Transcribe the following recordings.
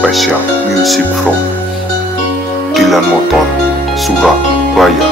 special music from Dilan Motor Surabaya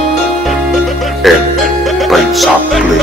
and Bayu Saplay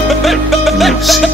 Music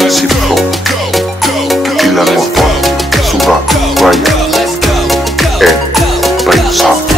Music Hall. Dylan Motor, Suba, Ryan, en eh, Paisa.